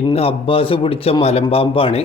ഇന്ന് അബ്ബാസ് പിടിച്ച മലമ്പാമ്പാണ്.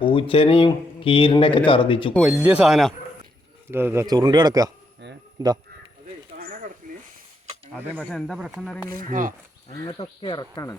പൂച്ചനെയും കീരിനൊക്കെ ഛർദിച്ചു വലിയ സാധന. ഇതാ ചുരുണ്ട് കിടക്കുക ഇതാ. അതെ പക്ഷെ എന്താ പ്രശ്നം അങ്ങനത്തൊക്കെ ഇറക്കാണ്.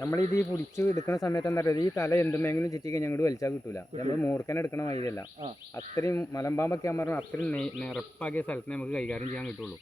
നമ്മളിത് ഈ പിടിച്ച് എടുക്കുന്ന സമയത്ത് എന്താ പറയുക ഈ തല എന്തുമെങ്കിലും ചുറ്റി കഴിഞ്ഞാൽ അങ്ങോട്ട് വലിച്ചാൽ കിട്ടൂല. നമ്മൾ മൂർക്കനെ എടുക്കണ വഴിയല്ല അത്രയും മലമ്പാമ്പൊക്കെ ഞാൻ പറഞ്ഞാൽ അത്രയും നിറപ്പാക്കിയ സ്ഥലത്ത് നമുക്ക് കൈകാര്യം ചെയ്യാൻ കിട്ടുള്ളൂ.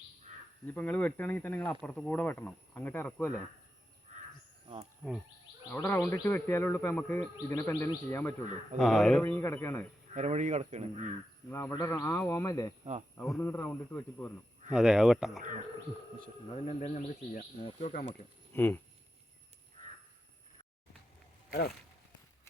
ഇനിയിപ്പോൾ നിങ്ങൾ വെട്ടുകയാണെങ്കിൽ തന്നെ നിങ്ങൾ അപ്പുറത്ത് കൂടെ വെട്ടണം. അങ്ങോട്ട് ഇറക്കുമല്ലോ ആ അവിടെ റൗണ്ട് ഇട്ട് വെട്ടിയാലുള്ളൂ ഇപ്പൊ നമുക്ക് ഇതിനെ എന്തെങ്കിലും ചെയ്യാൻ പറ്റുള്ളൂ വഴി അവിടെ ആ ഓമല്ലേ അവിടെ നിന്ന് റൗണ്ട് ഇട്ട് വെട്ടി പോരണം അതെ അത് വെട്ടാം എന്നാൽ എന്തെങ്കിലും നമുക്ക് ചെയ്യാം നോക്കി നോക്കാം നമുക്ക് ഉം.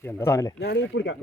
എന്താ സാധനല്ലേ ഞാൻ ഈ പിടിക്കാം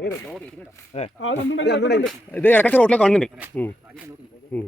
ഇത് ഇടയ്ക്ക് റോട്ടിലെ കാണുന്നുണ്ട് ഉം. ഉം.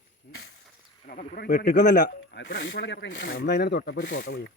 വെട്ടിക്കൊന്നല്ല. അന്ന് അതിനകത്ത് തൊട്ടപ്പോൾ ഒരു തോട്ട പോയി.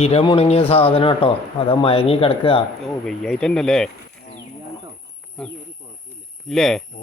ഇരമുണങ്ങിയ സാധനം കേട്ടോ. അതാ മയങ്ങി കിടക്കുക. ഓ വെയ്യായിട്ട് തന്നെ അല്ലേ ഇല്ലേ ഓ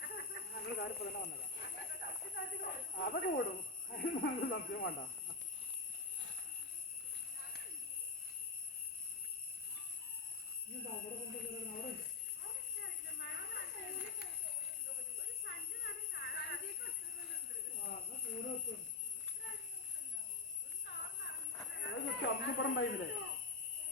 വിളിക്കുന്നു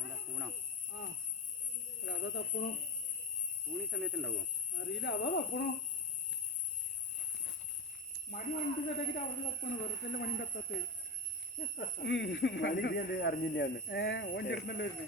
ഉം, ഉം. കൂണി സമയത്ത് ഉണ്ടാവുമോ അറിയില്ല അതോ തപ്പണോ. മണി വണ്ടി കേട്ടെങ്കിൽ അവിടെ തപ്പാണ് വെറുതെ മണി തപ്പത്ത് അറിഞ്ഞില്ല ഏ ഓൻ ചെറുന്നല്ലോ വരുന്നേ.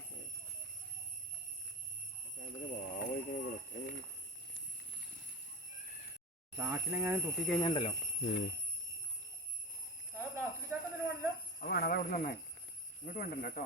ചാക്കിലെങ്ങാനും തുപ്പി കഴിഞ്ഞാണ്ടല്ലോ പ്ലാസ്റ്റിക് ചാക്ക തന്നെ വേണല്ലോ അത് വേണം അതവിടെ നന്നായി. ഇങ്ങോട്ട് വേണ്ടല്ലോ കേട്ടോ.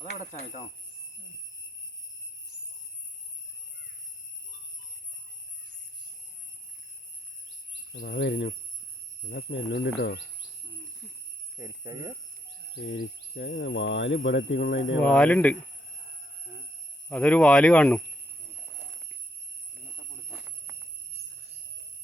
അതവിടെ ചായ കേട്ടോ. ആ വരുന്നു. നല്ല സ്മെല്ലുണ്ട് കേട്ടോ എരിച്ചായ വാൽ ഇവിടെ എത്തിക്കൊള്ളതിന്റെ വാലുണ്ട്. അതൊരു വാൽ കാണുന്നു. ഇന്നത്തെ കൊടുക്കാം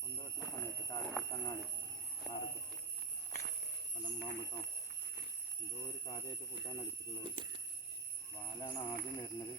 കൊണ്ടുപോയിട്ടുള്ള സമയത്ത് ചാടിപ്പിട്ടങ്ങാടി മാറിക്കുത്തി മലമ്പാമ്പ് കേട്ടോ എന്തോ ഒരു കാര്യമായിട്ട് ഫുഡാണ് അടിച്ചിട്ടുള്ളത് വാലാണ് ആദ്യം വരുന്നത്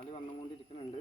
വാൽ വന്നുകൊണ്ടിരിക്കുന്നുണ്ട്.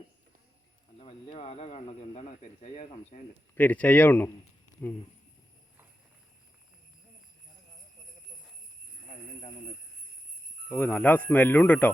നല്ല വലിയ വാല കാണുന്നത്. എന്താണ് പെരിച്ചയ്യ സംശയമുണ്ട് പെരിച്ചയ്യ ഉണ്ണു. ഓ നല്ല സ്മെല്ലുണ്ട് കേട്ടോ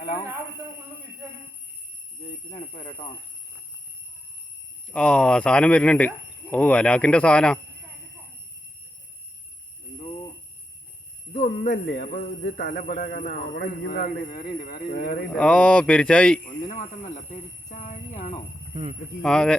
ഹലോ? ഗേറ്റിലാണ് ഇപ്പോൾ വരാട്ടോ ആ സാധനം വരുന്നുണ്ട്. ഓ അലാക്കിന്റെ സാധന എന്തോ ഇതൊന്നല്ലേ? അപ്പൊ ഇത് തല ഇവിടെ കാരണം അവിടെ വേറെ ഉണ്ട് ഓ പെരിച്ചായി. ഒന്നിനെ മാത്രമല്ല പെരിച്ചാഴിയാണോ? ആ അതെ.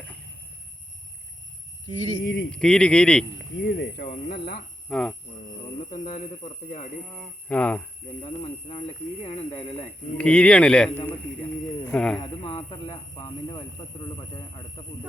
കീരി. കീരി. കീരി പക്ഷെ ഒന്നല്ല. ആ. ഒന്നിപ്പോ എന്തായാലും ഇത് പുറത്ത് ചാടി. ആ. ഇതെന്താന്ന് മനസ്സിലാവണില്ല. കീരിയാണ് എന്തായാലും അല്ലേ? കീരിയാണല്ലേ? എന്താകുമ്പോ കീരി ആ. അത് മാത്രല്ല പാമ്പിന്റെ വലിപ്പം അത്രേ ഉള്ളൂ. പക്ഷെ അടുത്ത ഫുഡ്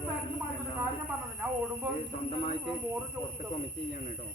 സ്വന്തമായിട്ട് പുറത്ത് കൊമിറ്റ് ചെയ്യാണ് കേട്ടോ.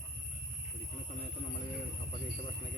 ഇരിക്കുന്ന സമയത്ത് നമ്മൾ കപ്പ കഴിച്ച ഭക്ഷണം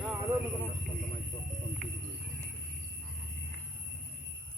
സ്വന്തമായിട്ട് പുറത്ത് കൊമിറ്റ് ചെയ്ത് പോയി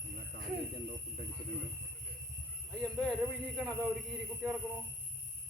നല്ല കാലിലേക്ക് എന്തോ ഫുഡ് അടിച്ചിട്ടുണ്ട്. എന്തോ ഇര വിഴിക്കണം അതാ ഒരു കീരിക്കുട്ടി ഇറക്കണു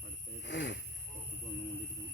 അടുത്തേക്ക് പുറത്തേക്ക് വന്നുകൊണ്ടിരിക്കുന്നു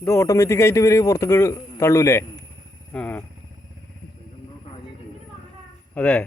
ഇത് ഓട്ടോമാറ്റിക് ആയിട്ട് ഇവർ പുറത്തേക്ക് തള്ളൂലേ? ആ. അതെ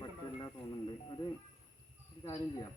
പറ്റില്ല തോന്നുന്നുണ്ട് ഒരു ഒരു കാര്യം ചെയ്യാം.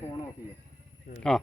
ഫോൺ ഓഫ് ചെയ്യാം. ആ.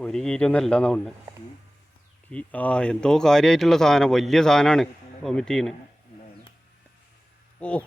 ഒരു കീരൊന്നും അല്ല അതുകൊണ്ട് ആ എന്തോ കാര്യമായിട്ടുള്ള സാധനം. വലിയ സാധനമാണ് വോമിറ്റ് ചെയ്യണ്. ഓ.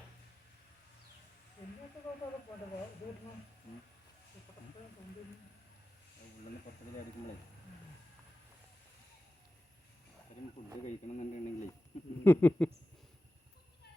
ഫുഡ് കഴിക്കണം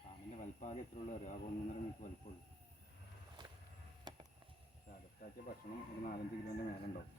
പാമ്പിന്റെ വലിപ്പാകെ എത്ര ഉള്ളൂ അറിയാം ആകെ ഒന്നൊന്നര മീറ്റർ വലിപ്പമുള്ളൂ. പക്ഷെ അകത്താക്കിയ ഭക്ഷണം ഒരു നാലഞ്ച് കിലോന്റെ മേലുണ്ടാവും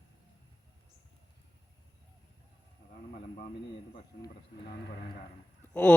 അതാണ് മലമ്പാമ്പിന് ഏത് ഭക്ഷണം പ്രശ്നമില്ല പറയാൻ കാരണം. ഓ.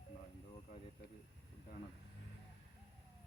ഉണ്ടോ? എന്തോ കാര്യമായിട്ടൊരു ഫുഡാണത്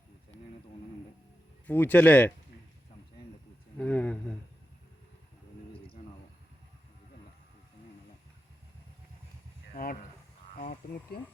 പൂച്ച തന്നെയാണ് തോന്നുന്നുണ്ട്. പൂച്ചല്ലേ? സംശയമുണ്ട് പൂച്ച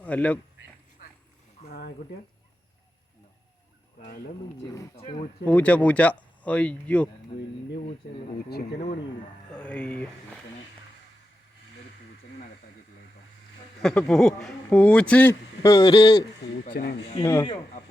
അല്ല. പൂച്ച പൂച്ച. അയ്യോ. പൂച്ചി ഒരു.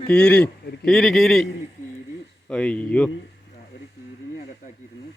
കീരി. കീരി കീരി. അയ്യോ. ഒരു കീരിനെ അകത്താക്കിയിരുന്നു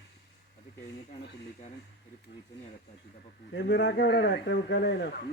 അത് കഴിഞ്ഞിട്ടാണ് പുള്ളിക്കാരൻ ഒരു പൂച്ചനെ അകത്താക്കിയത് അപ്പൊ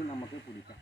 നമുക്ക് പിടിക്കാം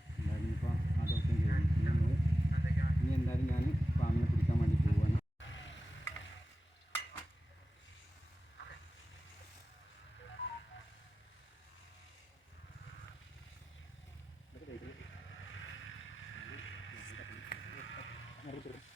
Harry Potter.